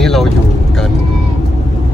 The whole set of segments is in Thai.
นี้เราอยู่กัน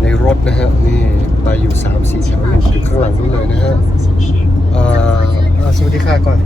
ในรถนะฮะ นี่ไปอยู่3ามสี่แถวอยู่ถึงข้างหลังนู้นเลยนะฮะเอ่ออ่าสวัสดีค่ะก่อน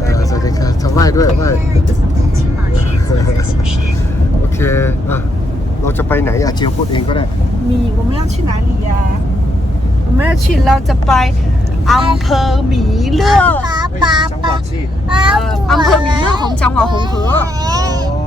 เอ่อสวัสดีค่ะทำไหว้ด้วยไหว้โอเค อ่ะ เราจะไปไหนอาเจียวพูดเองก็ได้ 米我们要去哪里呀、我们要去เราจะไปอำเภอหมีเลือก เฮ้ยจังหวัดสิ เอ่ออำเภอหมีเลือกของจังหวัดหงเหอ อ๋อ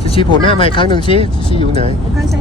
ชิชิโผล่หน้ามาอีกครั้งหนึ่งชิชิชิอยู่ไหน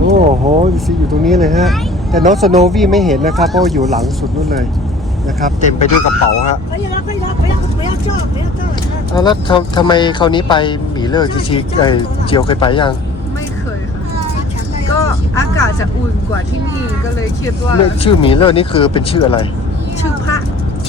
โอ้โหชิชิอยู่ตรงนี้เลยฮะ แต่น้องสโนวี่ไม่เห็นนะครับเพราะอยู่หลังสุดนู่นเลยนะครับ เต็มไปด้วยกระเป๋าฮะเอาแล้วทำทำไมคราวนี้ไปหมีเลิกชิชิเอ้ยเจียวเคยไปยังไม่เคยค่ะ ก็อากาศจะอุ่นกว่าที่นี่ก็เลยคิดว่าชื่อหมีเลิกนี่คือเป็นชื่ออะไร ชื่อพระ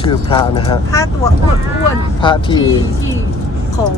ชื่อพระนะฮะพระตัวอ้วนอ้วนพระที่ที่ ที่ของ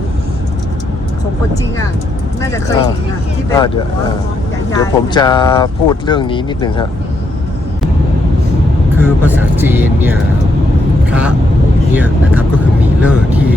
ของคนจริงอะ น่าจะเคยเห็นอะที่เป็นอ่าเดี๋ยวอ่าใหญ่ๆเดี๋ยวผมจะพูดเรื่องนี้นิดนึงฮะ คือภาษาจีนเนี่ยพระเนี่ยนะครับก็คือหมีเลอร์ที่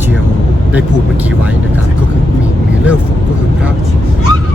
เจียวได้พูดเมื่อกี้ไว้นะครับก็คือมีหมีเลอร์ฝงก็คือพระ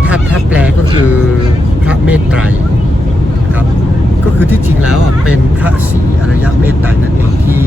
ถ้าถ้าแปลก็คือพระเมตไตรนะครับ ก็คือที่จริงแล้วเป็นพระศรีอริยเมตไตรนั่นเองที่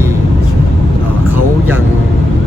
เขายัง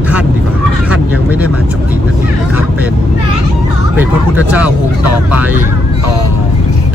ท่านดีกว่าท่านยังไม่ได้มาจุตินั่นเองนะครับเป็นเป็นพระพุทธเจ้าองค์ต่อไปต่อ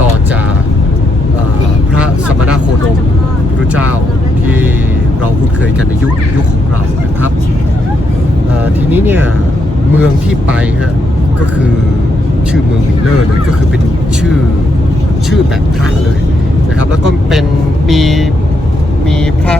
ต่อจากพระสมณโคดมพระเจ้าที่เราคุ้นเคยกันในยุคยุคของเรานะครับทีนี้เนี่ยเมืองที่ไปฮะก็คือชื่อเมืองมิลเลอร์เลยก็คือเป็นชื่อชื่อแบบพระเลย นะครับ แล้วก็เป็นมีมีพระ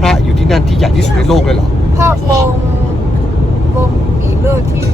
พระอยู่ที่นั่นที่ใหญ่ที่สุดในโลกเลยเหรอภาพวงวงหมีเลอร์ที่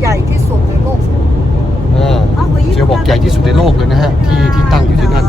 ใหญ่ที่สุดในโลกอ่าเจียวบอกใหญ่ที่สุดในโลกเลยนะฮะที่ที่ตั้งอยู่ที่นั่น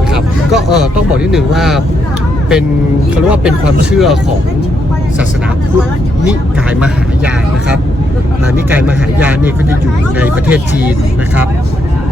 นะครับก็เออต้องบอกนิดหนึ่งว่าเป็นเขาเรียกว่าเป็นความเชื่อของศาสนาพุทธนิกายมหายานนะครับอ่านิกายมหายานเนี่ยก็จะอยู่ในประเทศจีนนะครับ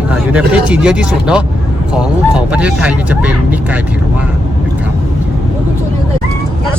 อ่าอยู่ในประเทศจีนเยอะที่สุดเนาะ ของของประเทศไทยนี่จะเป็นนิกายเถรวาทนะครับ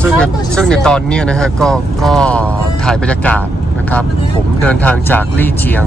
ซึ่งในซึ่งในตอนนี้นะฮะก็ก็ถ่ายบรรยากาศนะครับ ผมเดินทางจากลี่เจียง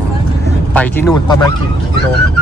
ไปที่นู่นประมาณกี่กิโลห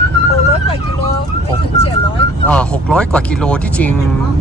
กร้อยกว่ากิโลไม่ถึงเจ็ดร้อยอ่าหกร้อยกว่ากิโลที่จริง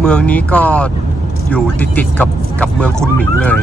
เมืองนี้ก็อยู่ติดติดกับกับเมืองคุนหมิงเลย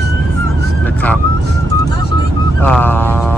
นะครับอ่า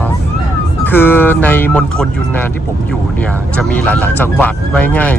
คือในมณฑลยุนนานที่ผมอยู่เนี่ยจะมีหลายๆ จังหวัดไว้ง่าย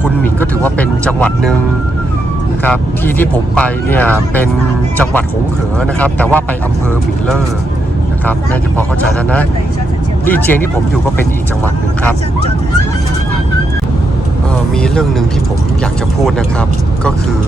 คุนหมิงก็ถือว่าเป็นจังหวัดหนึ่งนะครับที่ที่ผมไปเนี่ยเป็นจังหวัดหงเหอนะครับ แต่ว่าไปอำเภอหมิงเลอร์นะครับน่าจะพอเข้าใจแล้วนะลี่เจียงที่ผมอยู่ก็เป็นอีกจังหวัดหนึ่งครับเออมีเรื่องหนึ่งที่ผมอยากจะพูดนะครับ ก็คือ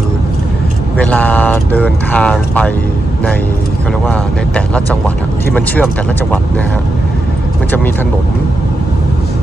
เวลาเดินทางไปในเขาเรียกว่าในแต่ละจังหวัดที่มันเชื่อมแต่ละจังหวัดนะฮะ มันจะมีถนน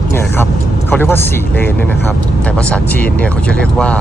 เนี่ยครับเขาเรียกว่าสี่เลนเนี่ยนะครับ แต่ภาษาจีนเนี่ยเขาจะเรียกว่า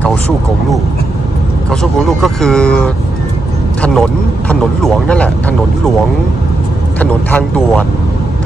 เกาสู้กงลู่เกาสู้กงลู่ก็คือถนนถนนหลวงนั่นแหละ ถนนหลวง ถนนทางด่วน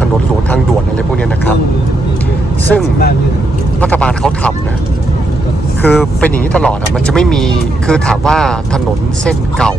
ถนนหลวงทางด่วนอะไรพวกนี้นะครับ ซึ่งรัฐบาลเขาทำนะคือเป็นอย่างนี้ตลอดอะมันจะไม่มีคือถามว่าถนนเส้นเก่า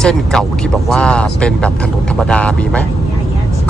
เส้นเก่าที่แบบว่าเป็นแบบถนนธรรมดามีไหม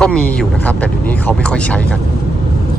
ก็มีอยู่นะครับ แต่เดี๋ยวนี้เขาไม่ค่อยใช้กัน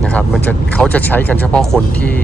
นะครับ มันจะเขาจะใช้กันเฉพาะคนที่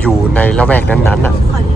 อยู่ในละแวกนั้นๆน่ะ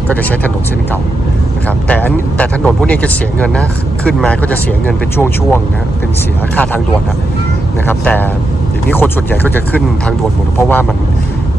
ก็จะใช้ถนนเส้นเก่านะครับ แต่อันแต่ถนนพวกนี้จะเสียเงินนะขึ้นมาก็จะเสียเงินเป็นช่วงๆนะเป็นเสียค่าทางด่วนนะนะครับ แต่เดี๋ยวนี้คนส่วนใหญ่ก็จะขึ้นทางด่วนหมดเพราะว่ามัน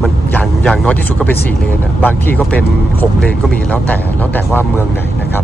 มันอย่างอย่างน้อยที่สุดก็เป็นสี่เลนอะบางที่ก็เป็นหกเลนก็มีแล้วแต่แล้วแต่ว่าเมืองไหนนะครับ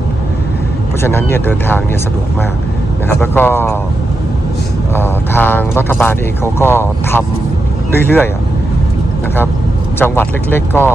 เพราะฉะนั้นเนี่ยเดินทางเนี่ยสะดวกมากนะครับ แล้วก็ ทางรัฐบาลเองเขาก็ทำเรื่อยๆนะครับ จังหวัดเล็กๆ ก็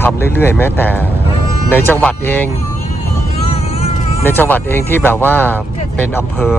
ทำเรื่อยๆ แม้แต่ในจังหวัดเอง ในจังหวัดเองที่แบบว่าเป็นอำเภอ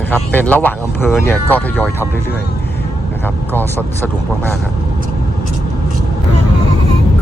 นะครับ เป็นระหว่างอำเภอเนี่ยก็ทยอยทำเรื่อยๆนะครับ ก็สะสะดวกมากๆครับ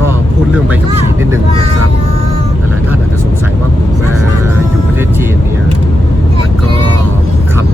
ก็พูดเรื่องใบขับขี่นิดนึงนะครับหลายๆท่านอาจจะสงสัยว่าผมมาอยู่ประเทศจีนเนี่ย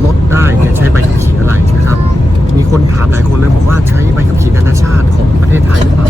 รถได้เนี่ยใช้ใบขับขี่อะไรนะครับ มีคนถามหลายคนเลยบอกว่าใช้ใบขับขี่นานาชาติของประเทศไทยหรือเปล่า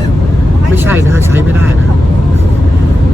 ไม่ใช่นะฮะใช้ไม่ได้นะครับ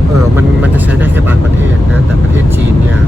เออมันมันจะใช้ได้แค่บางประเทศนะแต่ประเทศจีนเนี่ย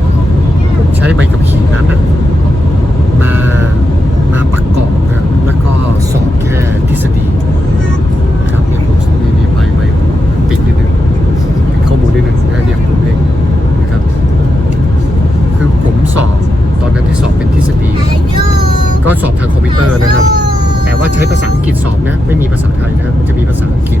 ไม่มีภาษาไทยนะครับมันจะมีภาษาอังกฤษ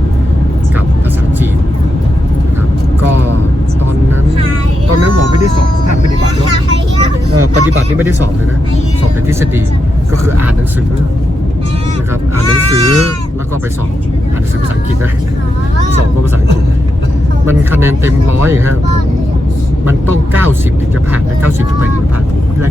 กับภาษาจีนนะครับก็ตอนนั้นตอนนั้นผมไม่ได้สอบภาคปฏิบัติเนาะเออปฏิบัตินี่ ไม่ได้สอบเลยนะ สอบแต่ทฤษฎีก็คืออ่านหนังสือนะครับอ่านหนังสือแล้วก็ไปสอบอ่านหนังสือภาษาอังกฤษนะสอบภาษาอังกฤษมันคะแนนเต็มร้อยครับมันต้อง 90 ถึงจะผ่านได้90ถึงไปถึงจะผ่านและ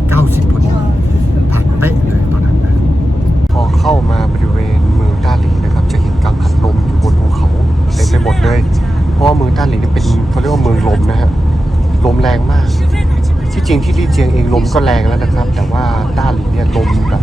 ก็แรงแล้วนะครับ แต่ว่าต้าหลีเนี่ยลมแบบ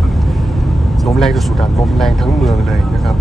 ลมแรงสุดๆอะลมแรงทั้งเมืองเลยนะครับ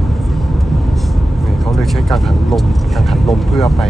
นี่เขาเลยใช้กังหันลมกังหันลมเพื่อไป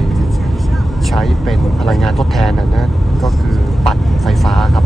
ใช้เป็นพลังงานทดแทนนะนะก็คือปั่นไฟฟ้าครับ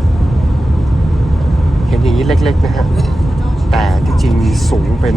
เห็นอย่างนี้เล็กๆนะฮะ แต่ที่จริงสูงเป็น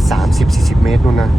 30-40 เมตรนู่นนะ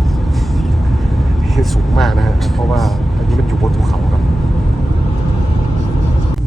สูงมากนะฮะ เพราะว่าอันนี้มันอยู่บนภูเขาครับ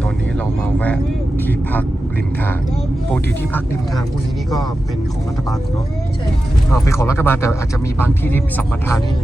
ตอนนี้เรามาแวะ ที่พักริมทางปกติที่พักริมทางพวกนี้นี่ก็เป็นของรัฐบาลเนาะใช่เอาเป็นของรัฐบาลแต่อาจจะมีบางที่ที่สัมปทานให้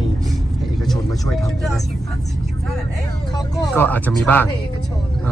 ให้เอกชนมาช่วยทำนะก็อาจจะมีบ้าง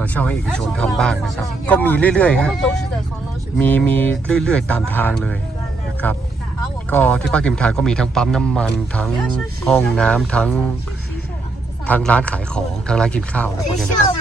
เช่าให้เอกชนทำบ้างนะครับ ก็มีเรื่อยๆครับมีมีเรื่อยๆตามทางเลยนะครับ ก็ที่พักริมทางก็มีทั้งปั๊มน้ำมันทั้งห้องน้ำทั้งทั้งร้านขายของทั้งร้านกินข้าวนะพวกนี้นะครับ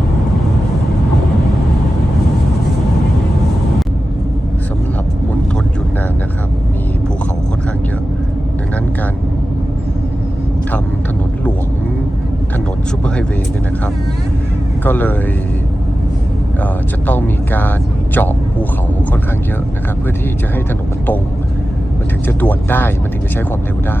มันถึงจะใช้ความเร็วได้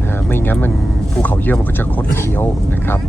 นะไม่งั้นมันภูเขาเยอะมันก็จะคดเคี้ยวนะครับ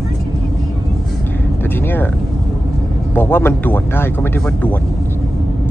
แต่ทีเนี้ยบอกว่ามันด่วนได้ก็ไม่ได้ว่าด่วน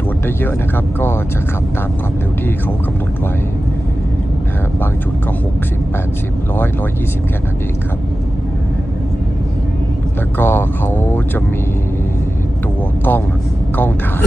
ด่วนได้เยอะนะครับ ก็จะขับตามความเร็วที่เขากำหนดไว้นะฮะบางจุดก็ 60 80 100 120 แค่นั้นเองครับ แล้วก็เขาจะมีตัวกล้องกล้องถ่าย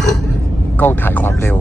กล้องถ่ายความเร็ว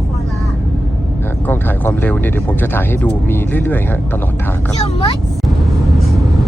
นะกล้องถ่ายความเร็วเนี่ยเดี๋ยวผมจะถ่ายให้ดูมีเรื่อยๆฮะตลอดทางครับ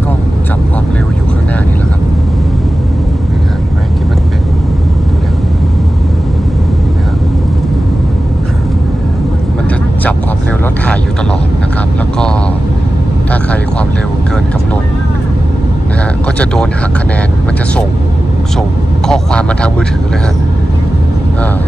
กล้องจับความเร็วอยู่ข้างหน้านี่แหละครับนี่ฮะเห็นไหมที่มันเป็นตัวเนี้ยนะฮะมันจะจับความเร็วแล้วถ่ายอยู่ตลอดนะครับ แล้วก็ถ้าใครความเร็วเกินกำหนดนะฮะก็จะโดนหักคะแนนมันจะส่งส่งข้อความมาทางมือถือเลยฮะอ่า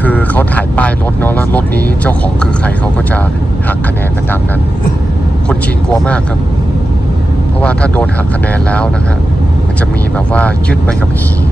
คือเขาถ่ายป้ายรถเนาะแล้วรถนี้เจ้าของคือใครเขาก็จะหักคะแนนไปตามนั้น คนจีนกลัวมากครับ เพราะว่าถ้าโดนหักคะแนนแล้วนะฮะมันจะมีแบบว่ายึดใบขับขี่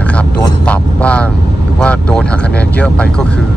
นะครับ โดนปรับบ้าง หรือว่าโดนหักคะแนนเยอะไปก็คือ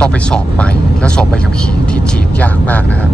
ต้องไปสอบใหม่ แล้วสอบใบขับขี่ที่จีนยากมากนะฮะ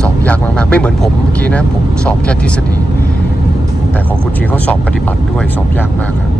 สอบยากมากๆไม่เหมือนผมเมื่อกี้นะ ผมสอบแค่ทฤษฎีแต่ของคุณจีนเขาสอบปฏิบัติด้วยสอบยากมากครับ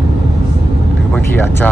หรือบางทีอาจจะ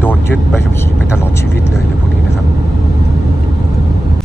โดนยึดใบขับขี่ไปตลอดชีวิตเลยในพวกนี้นะครับ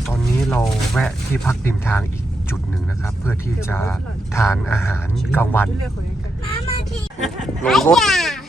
ตอนนี้เราแวะที่พักริมทางอีกจุดหนึ่งนะครับ เพื่อที่จะทานอาหารกลางวันลงรถ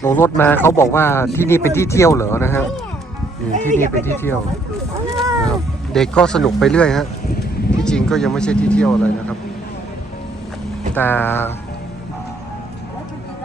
ลงรถมาเขาบอกว่าที่นี่เป็นที่เที่ยวเหรอนะฮะที่นี่เป็นที่เที่ยวนะครับเด็กก็สนุกไปเรื่อยฮะที่จริงก็ยังไม่ใช่ที่เที่ยวอะไรนะครับ แต่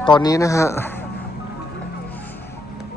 ตอนนี้นะฮะ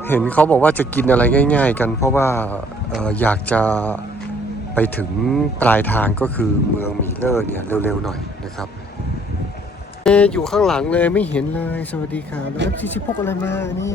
เห็นเขาบอกว่าจะกินอะไรง่าย ๆ กัน เพราะว่าเอ่ออยากจะไปถึงปลายทางก็คือเมืองหมีเลอร์เนี่ยเร็วๆหน่อยนะครับเอ๊ะอยู่ข้างหลังเลยไม่เห็นเลยสวัสดีค่ะแล้วที่ชิพกอะไรมานี่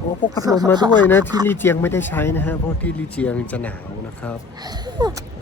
โอ้พกพัดลมมาด้วยนะที่ลีเจียงไม่ได้ใช้นะฮะเพราะที่ลีเจียงจะหนาวนะครับ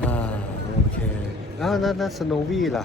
อ่าโอเคแล้วแล้วแล้วสโนวี่ล่ะ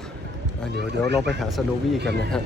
อะเดี๋ยวเดี๋ยวเราไปหาสโนวี่กันนะฮะ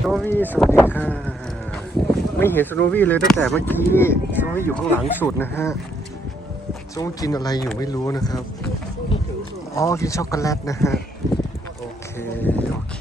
สโนวี่สวัสดีค่ะ ไม่เห็นสโนวี่เลยตั้งแต่เมื่อกี้นี่สโนวี่อยู่ข้างหลังสุดนะฮะส้มกินอะไรอยู่ไม่รู้นะครับอ๋อกินช็อกโกแลตนะฮะโอเคโอเค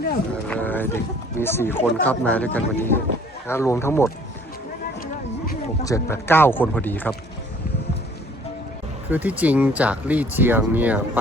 เลยเด็กมีสี่คนครับมาด้วยกันวันนี้นะรวมทั้งหมดหกเจ็ดแปดเก้าคนพอดีครับ คือที่จริงจากลี่เจียงเนี่ยไป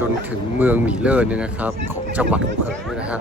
จนถึงเมืองหมีเลอร์เนี่ยนะครับ ของจังหวัดหงเหอเนี่ยนะฮะ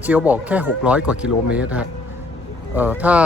เจียวบอกแค่ 600 กว่ากิโลเมตรฮะถ้า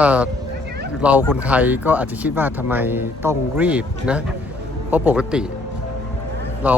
เราคนไทยก็อาจจะคิดว่าทำไมต้องรีบนะ เพราะปกติ เรา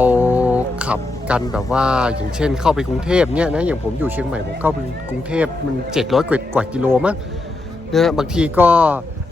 ขับกันแบบว่าอย่างเช่นเข้าไปกรุงเทพเนี่ยนะอย่างผมอยู่เชียงใหม่ผมเข้าไปกรุงเทพมัน 700 กว่ากว่ากิโลมั้งเนี่ยบางทีก็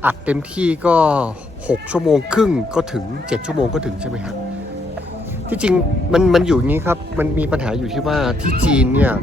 อัดเต็มที่ก็ 6 ชั่วโมงครึ่งก็ถึง 7 ชั่วโมงก็ถึงใช่ไหมครับที่จริงมันมันอยู่นี้ครับ มันมีปัญหาอยู่ที่ว่าที่จีนเนี่ย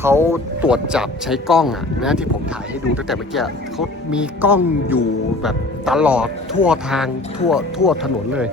เขาตรวจจับใช้กล้องอะนะที่ผมถ่ายให้ดูตั้งแต่เมื่อกี้เขามีกล้องอยู่แบบตลอดทั่วทางทั่วทั่วถนนเลย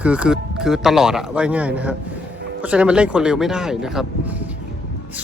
คือคือคือตลอดอะว่าง่ายนะฮะเพราะฉะนั้นมันเร่งคนเร็วไม่ได้นะครับ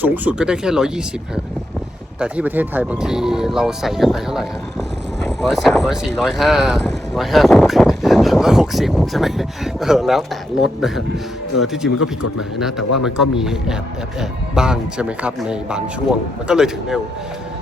สูงสุดก็ได้แค่120ฮะแต่ที่ประเทศไทยบางทีเราใส่กันไปเท่าไหร่ฮะร้อยสามร้อยสี่ร้อยห้าร้อยห้า ร้อยหกสิบใช่ไหมเออแล้วแต่รถนะเออที่จริงมันก็ผิดกฎหมายนะ แต่ว่ามันก็มีแอบแอบแอบบ้างใช่ไหมครับ ในบางช่วงมันก็เลยถึงเร็ว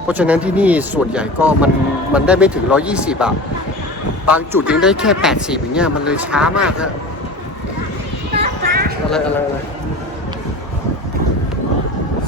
เพราะฉะนั้นที่นี่ส่วนใหญ่ก็มันมันได้ไม่ถึง 120อะบางจุดยังได้แค่ 80อย่างเงี้ยมันเลยช้ามากฮะอะไรอะไรอะไร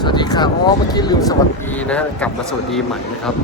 สวัสดีค่ะอ๋อเมื่อกี้ลืมสวัสดีนะ กลับมาสวัสดีใหม่นะครับ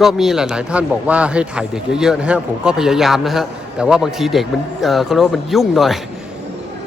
ก็มีหลาย ๆ ท่านบอกว่าให้ถ่ายเด็กเยอะ ๆ นะฮะ ผมก็พยายามนะฮะ แต่ว่าบางทีเด็กมันเขาเรียกว่ามันยุ่งหน่อย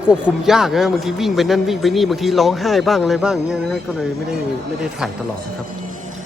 ควบคุมยากนะบางทีวิ่งไปนั่นวิ่งไปนี่บางทีร้องไห้บ้างอะไรบ้างเงี้ยนะฮะก็เลยไม่ได้ไม่ได้ถ่ายตลอดครับ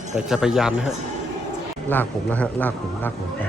แต่จะพยายามนะฮะลากผมนะฮะลากผมลากผมไป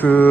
คือ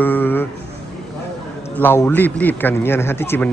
เรารีบรีบๆกันอย่างเงี้ยนะฮะที่จริงมัน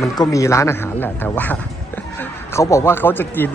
มันก็มีร้านอาหารแหละแต่ว่า เขาบอกว่าเขาจะกิน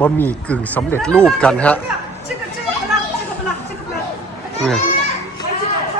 บะหมี่กึ่งสำเร็จรูปกันฮะ เนี่ย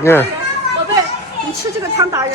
เนี่ย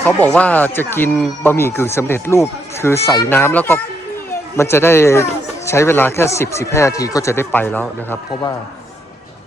เขาบอกว่าจะกินบะหมี่กึ่งสำเร็จรูปคือใส่น้ำแล้วก็มันจะได้ใช้เวลาแค่สิบสิบห้านาทีก็จะได้ไปแล้วนะครับ เพราะว่า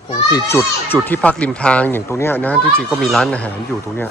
ปกติจุดจุดที่พักริมทางอย่างตรงเนี้ยนะที่จริงก็มีร้านอาหารอยู่ตรงเนี้ย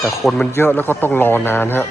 แต่คนมันเยอะแล้วก็ต้องรอนานฮะ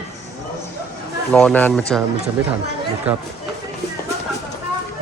รอนานมันจะมันจะไม่ทันนะครับ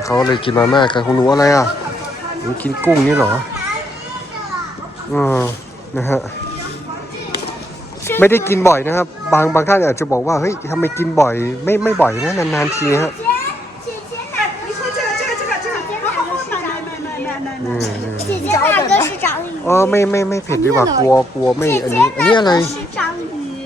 เขาเลยกินมาม่ากันของหนูอะไรอะหนูกินกุ้งนี่เหรอ ออนะฮะไม่ได้กินบ่อยนะครับ บางบางท่านอาจจะบอกว่าเฮ้ยทำไมกินบ่อย ไม่ไม่บ่อยนะนานๆทีครับเออไม่ไม่ไม่เผ็ดดีกว่ากลัวกลัวไม่อันนี้ อันนี้อะไร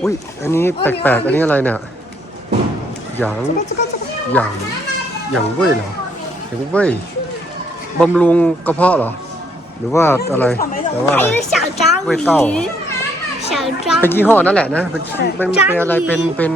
อุ้ยอันนี้แปลกๆอันนี้อะไรเนี่ยหยางหยางหยางเว้ยเหรอหยางเว้ยบำรุงกระเพาะเหรอ หรือว่าอะไรแปลว่าอะไร 还有小章味道啊鱼。小章 เป็นยี่ห้อนั่นแหละนะเป็นเป็นเป็นอะไรเป็นเป็น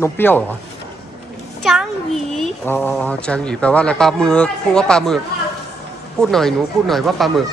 นมเปรี้ยวเหรอ 章鱼。 อ๋ออ๋ออ๋อจางหยีแปลว่าอะไรปลาหมึกพูดว่าปลาหมึก พูดหน่อยหนูพูดหน่อยว่าปลาหมึก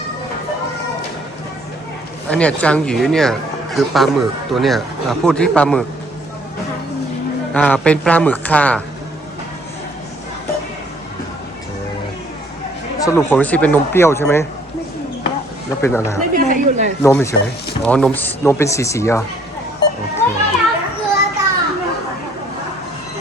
อันเนี้ยจางหยีเนี่ยคือปลาหมึกตัวเนี่ยอ่าพูดที่ปลาหมึก อ่าเป็นปลาหมึกค่ะ สรุปของซีเป็นนมเปรี้ยวใช่ไหมแล้วเป็นอะไรอะ 那边还有嘞。 นมเฉยอ๋อนมนมเป็นสีสีๆอ่ะโอเค 喝的。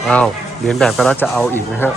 อ้าวเรียนแบบกันแล้วจะเอาอีกนะฮะ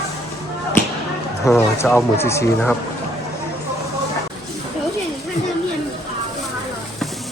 เออจะเอาเหมือนซีซีนะครับ 而且你看这面米花了。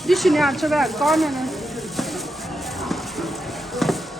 你去年吃饭高呢呢？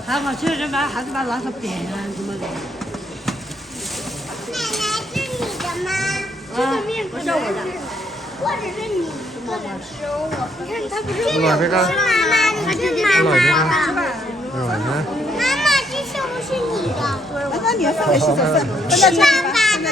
还好吃什么？还是把拉成扁啊什么的。 不是我的，或者是你或者是我。你看它不是 อร่อยไหมครับ 是妈妈，它是妈 อร่อยไหม 妈 ครับ 的。 อร่อยนะ 妈妈，这是不是你的？那你要放回去再分。分在这妈里。妈的。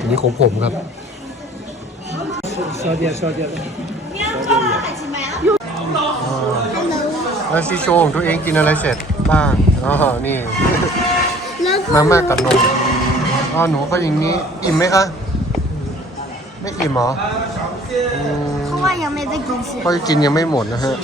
อันนี้ของผมครับ 小点小点的。 แล้วซีโชว์ของตัวเองกินอะไรเสร็จบ้างอ๋อนี่ 然 มา 后 ม่ากับนม อ๋อหนูก็อย่างนี้ อิ่มไหมคะ ไม่อิ่มเหรออืม 后面有没有在给吃？ เพราะกินยังไม่หมดนะฮะ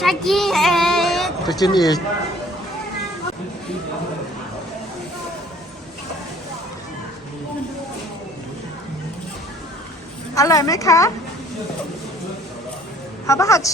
炸鸡哎。 จะกินอีก อร่อยไหมคะ好不好吃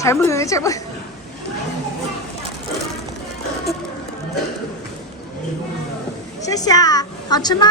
ใช้มือใช้มือ เอาใช่ไค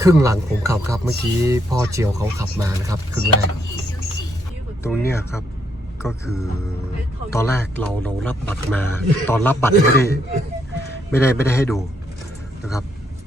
ครึ่งหลังผมขับครับเมื่อกี้พ่อเจียวเขาขับมานะครับครึ่งแรก ตรงเนี้ยครับก็คือ ตอนแรกเราเรารับบัตรมา ตอนรับบัตรไม่ได้ไม่ได้ไม่ได้ให้ดูนะครับ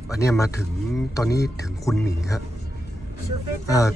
อันนี้มาถึงตอนนี้ถึงคุณหมิงครับ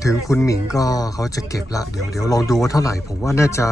ถึงคุณหมิงก็เขาจะเก็บละเดี๋ยวเดี๋ยวลองดูว่าเท่าไหร่ ผมว่าน่าจะ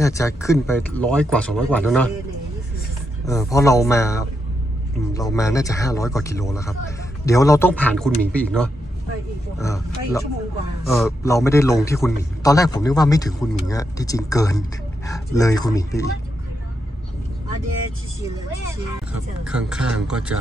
น่าจะขึ้นไปร้อยกว่า 200 กว่าแล้วนะเออเพราะเรามาเรามาน่าจะ 500 กว่ากิโลแล้วครับ เดี๋ยวเราต้องผ่านคุณหมิงไปอีกเนาะเออเราออเราไม่ได้ลงที่คุณหมิง ตอนแรกผมนึกว่าไม่ถึงคุณหมิงอะที่จริงเกินเลยคุณหมิงไปอีกข้างๆก็จะ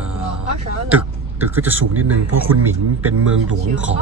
ตึก ตึกก็จะสูงนิดนึง เพราะคุณหมิงเป็นเมืองหลวงของ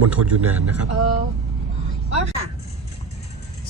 มณฑลยูนนานนะครับ เออ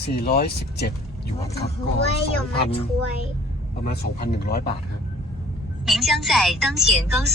417หยวนครับก็ 我也有没吹。 2,000ประมาณ 2,100 บาทครับ 您将在当前高速。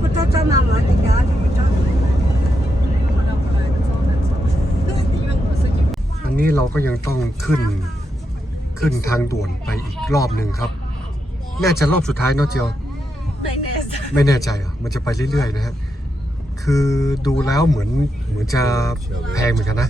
不找找妈妈，你家就不找。 อันนี้เราก็ยังต้องขึ้น ขึ้นทางด่วนไปอีกรอบหนึ่งครับ น่าจะรอบสุดท้ายเนาะเจียว ไม่แน่ใจไม่แน่ใจอะมันจะไปเรื่อยๆนะฮะ คือดูแล้วเหมือนเหมือนจะแพงเหมือนกันนะ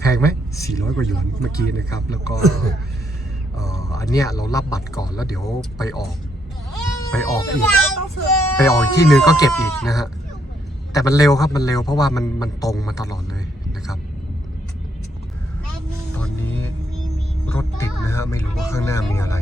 แพงไหม400 กว่าหยวนเมื่อกี้นะครับ แล้วก็เอ่ออันเนี้ยเรารับบัตรก่อนแล้วเดี๋ยวไปออก ไปออกอีกไปออกอีกที่นึงก็เก็บอีกนะฮะ แต่มันเร็วครับมันเร็วเพราะว่ามันมันตรงมาตลอดเลยนะครับ ตอนนี้รถติด ฮะ ไม่รู้ว่าข้างหน้ามีอะไร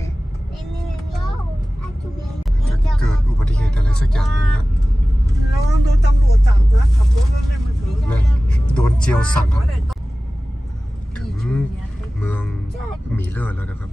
จะเกิดอุบัติเหตุอะไรสักอย่างหนึ่งนะแล้วโดนตำรวจจับนะขับรถเล่นเล่มือถือนั่นโดนเจียวสั่งครับ ถึงเมืองมีเลอร์แล้วนะครับ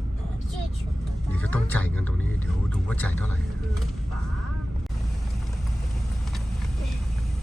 เดี๋ยวก็ต้องจ่ายเงินตรงนี้ เดี๋ยวดูว่าจ่ายเท่าไหร่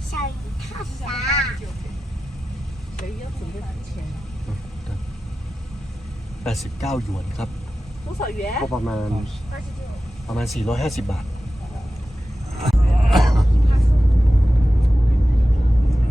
ใช่ท่า 89 หยวนครับ 多少元 ก็ประมาณประมาณ 450 บาท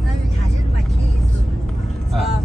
那是他是买气死了。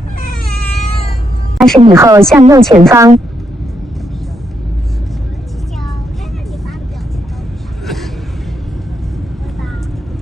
二十米后向右前方，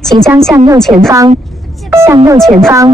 即将向右前方，向右前方，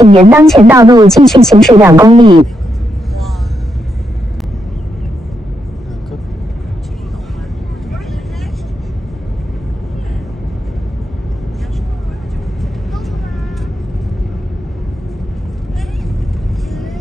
请沿当前道路继续行驶两公里。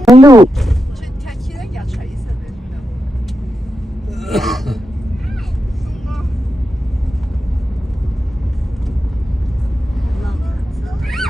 公路 天气人家吹死的。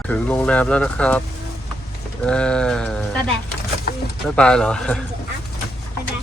ถึงโรงแรมแล้วนะครับ เออ 拜拜。 ไม่ไปเหรอ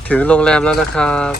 ถึงโรงแรมแล้วนะครับ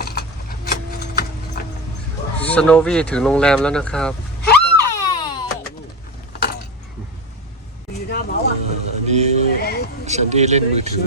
สโนวี่ถึงโรงแรมแล้วนะครับ นี่ฉันได้เล่นมือถือ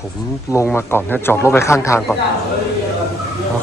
ผมลงมาก่อนนะจอดรถไปข้างทางก่อน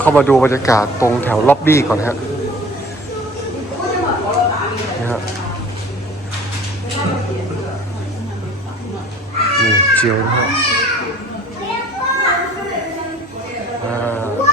เข้ามาดูบรรยากาศตรงแถวล็อบบี้ก่อนนะฮะ นี่เจียวนะฮะอ่า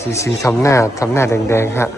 ซีซีทำหน้าทำหน้าแดงๆฮะ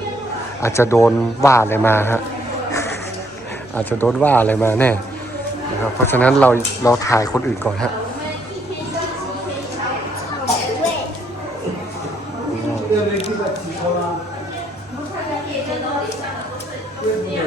อาจจะโดนว่าอะไรมาฮะ อาจจะโดนว่าอะไรมาแน่นะครับ เพราะฉะนั้นเราเราถ่ายคนอื่นก่อนฮะ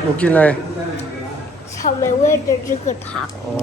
หนูกินอะไรชาวเลเวอร์จะจะเกิดผักอ๋อ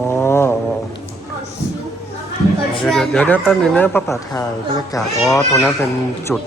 เดี๋ยวเดี๋ยวเดี๋ยวแป๊บนึงนะป้าป่าถ่ายบรรยากาศอ๋อตรงนั้นเป็นจุด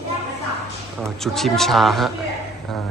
จุดชิมชาฮะ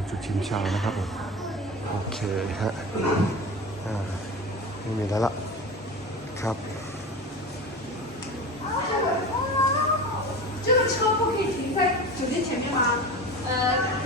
จุดชิมชานะครับผม เคฮะ อ่า ไม่มีแล้วล่ะ ครับ 这个车不可以停在酒店前面吗？呃，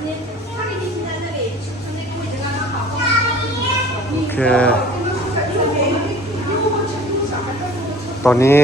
你 โอเค ตอนนี้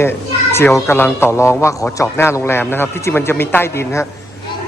เจียวกำลังต่อรองว่าขอจอดหน้าโรงแรมนะครับ ที่จริงมันจะมีใต้ดินฮะ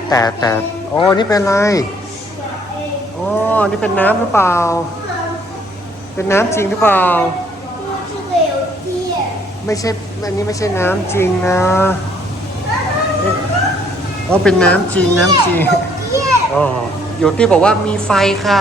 แต่แต่อ๋อนี่เป็นอะไร อ๋อ นี่เป็นน้ำหรือเปล่า เป็นน้ำจริงหรือเปล่า ไม่ใช่ อันนี้ไม่ใช่น้ำจริงนะอ๋อเป็นน้ำจริงน้ำจริงอ๋อโยตี้บอกว่ามีไฟค่ะ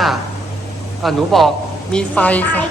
อ่าหนูบอกมีไฟค่ะ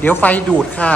เดี๋ยวไฟดูดค่ะ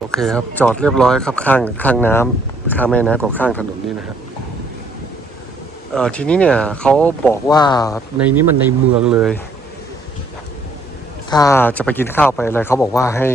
โอเคครับจอดเรียบร้อยครับข้างข้างน้ำข้างแม่น้ำกับข้างถนนนี่นะครับ เอ่อทีนี้เนี่ยเขาบอกว่าในนี้มันในเมืองเลย ถ้าจะไปกินข้าวไปอะไรเขาบอกว่าให้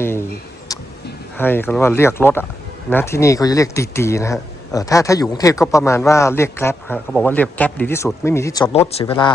ให้เขาเรียกว่าเรียกรถอะนะที่นี่เขาจะเรียกตีตีนะฮะเออถ้าถ้าอยู่กรุงเทพก็ประมาณว่าเรียกแกร็บฮะเขาบอกว่าเรียกแกร็บดีที่สุด ไม่มีที่จอดรถเสียเวลา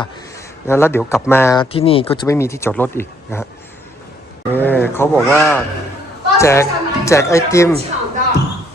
นะแล้วเดี๋ยวกลับมาที่นี่ก็จะไม่มีที่จอดรถอีกนะฮะเออเขาบอกว่า แจกแจกไอติม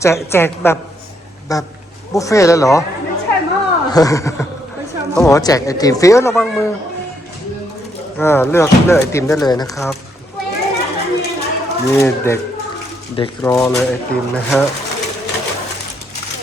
แจกแจกแบบแบบบุฟเฟ่ต์เลยเหรอ เขาบอกว่าแจกไอติมฟรีระวังมืออ่าเลือกเลือกไอติมได้เลยนะครับ นี่เด็กเด็กรอเลยไอติมนะฮะ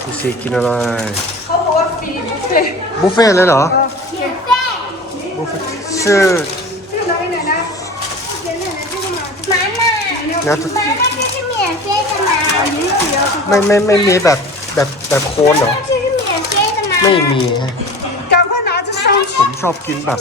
ดูสีกินอะไรเขาบอกว่าฟรีบุฟเฟ่บุฟเฟ่เลยเหรอบุฟเฟ่ชื่อชื่อน้อยหน่อยนะนะไม่ไม่ไม่มีแบบแบบแบบโคนเหรอ ไม่มีฮะผมชอบกินแบบ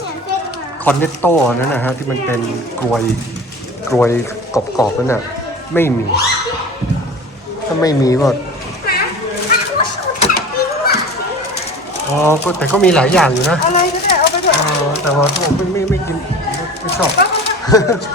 คอนเนตโต้นั่นนะฮะที่มันเป็นกลวยกลวยกรอบๆนั่นน่ะไม่มี ถ้าไม่มีก็อ๋อก็แต่ก็มีหลายอย่างอยู่นะอะไรก็ได้เอาไปเถอะแต่ว่าผมไม่ไม่ไม่กินไม่ชอบ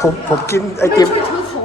ผมผมกินไอติม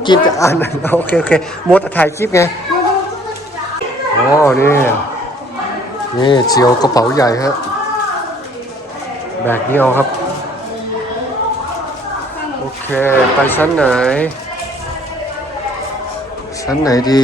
กินแต่อันนั้นโอเคโอเคมดถ่ายคลิปไง โอ้นี่ นี่เฉียวกระเป๋าใหญ่ฮะแบกนี่เอาครับ โอเค ไปชั้นไหน ชั้นไหนดี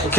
โอเค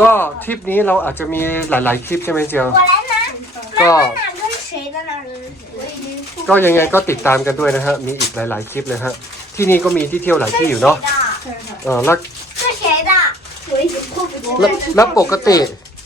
ก็ทริปนี้เราอาจจะมีหลายๆคลิปใช่ไหมเจียว ก็ก็ยังไงก็ติดตามกันด้วยนะฮะ มีอีกหลาย ๆ คลิปเลยฮะ ที่นี่ก็มีที่เที่ยวหลายที่อยู่เนาะเออแล้ว แล้ว。แล้วปกติ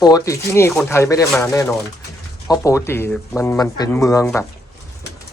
ปกติที่นี่คนไทยไม่ได้มาแน่นอน เพราะปกติมันมันเป็นเมืองแบบ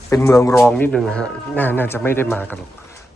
เป็นเมืองรองนิดนึงนะฮะน่าน่าจะไม่ได้มากันหรอก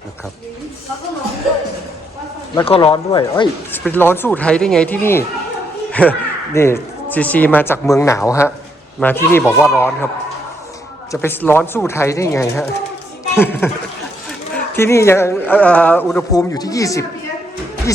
นะครับ แล้วก็ร้อนด้วย เอ้ยเป็นร้อนสู้ไทยได้ไงที่นี่ นี่ซีซีมาจากเมืองหนาวฮะ มาที่นี่บอกว่าร้อนครับ จะไปร้อนสู้ไทยได้ไงฮะ ที่นี่ยังอุณหภูมิอยู่ที่ 20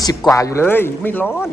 20กว่าอยู่เลย ไม่ร้อน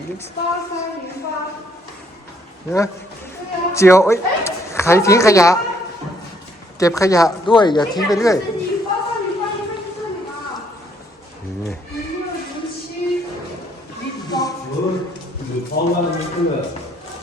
เนะเจียวเอ้ยใครทิ้งขยะ เก็บขยะด้วย อย่าทิ้งไปเรื่อย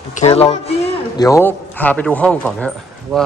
โอเคเราเดี๋ยวพาไปดูห้องก่อนฮะว่า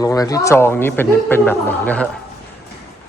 โรงแรมที่จองนี้เป็นเป็นแบบไหนนะฮะ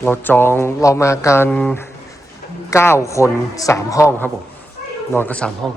เราจองเรามากัน เก้าคนสามห้องครับผม นอนก็สามห้อง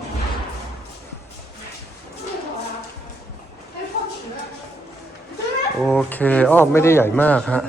โอเคอ้อไม่ได้ใหญ่มากฮะ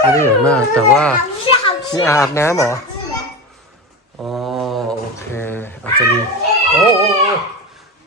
ไม่ได้ใหญ่มาก แต่ว่ามีอาบน้ำหรอ อ๋อ โอเค อาจจะมีโอ้โห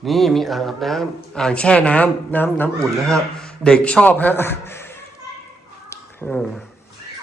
นี่มีอาบน้ำอ่างแช่น้ำน้ำน้ำอุ่นนะครับเด็กชอบฮะ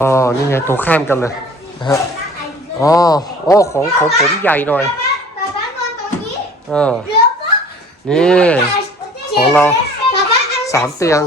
อ๋อ นี่ไงตรงข้ามกันเลย ฮะอ๋ออ๋ของของผมใหญ่หน่อยเออนี่ของเราสามเตียง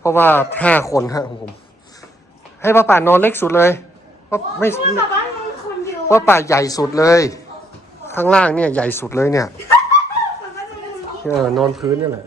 เพราะว่าห้าคนฮะของผม ให้ป้าป่านอนเล็กสุดเลยเพราะไม่เพราะป่าใหญ่สุดเลย ข้างล่างเนี่ยใหญ่สุดเลยเนี่ยเออนอนพื้นนี่แหละ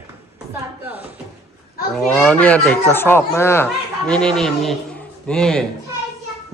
อ๋อเนี่ยเด็กจะชอบมาก นี่นี่นี่นี่นี่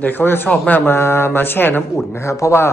เด็กเขาจะชอบแม่มามาแช่น้ำอุ่นนะครับเพราะว่า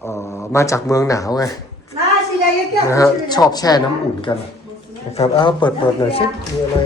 เอ่อมาจากเมืองหนาวไงนะฮะชอบแช่น้ำอุ่นกันนะครับอาเปิดเปิดหน่อยสิมีอะไร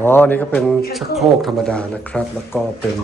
อ๋อนี่ก็เป็นชักโครกธรรมดานะครับ แล้วก็เป็น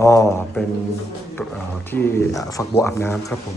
อ๋อเป็นที่ฝักบัวอาบน้ำครับผม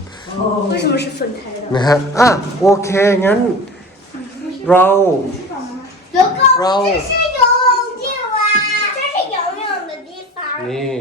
นะฮะอะโอเคงั้นเราเรา นี่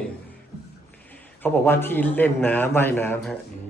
เขาบอกว่าที่เล่นน้ำว่ายน้ำฮะ นี่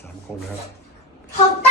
สามคนครับ 好大，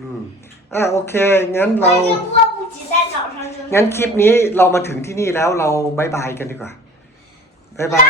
อืม อ่ะ โอเค งั้นเรา 我已经迫不及待早上就。 งั้นคลิปนี้เรามาถึงที่นี่แล้วเราบายบายกันดีกว่าบายบาย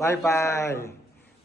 บายบาย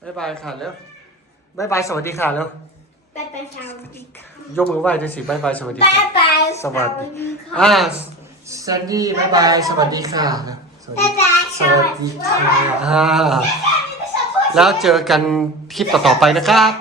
บายบายค่ะแล้วบายบายสวัสดีค่ะแล้ว 拜拜，萨瓦迪卡。 ยกมือไหว้ด้วยสิบายบายสวัสดีค่ะ 拜拜，萨瓦迪迪卡。 อ่าแ ซันดี้บ๊ายบาย สวัสดีค่ะ สวัสดีสวัสดีค่ะแล้วเจอกันคลิปต่อๆไปนะครับ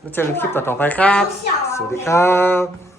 แล้วเจอกันคลิปต่อๆไปครับ สวัสดีครับ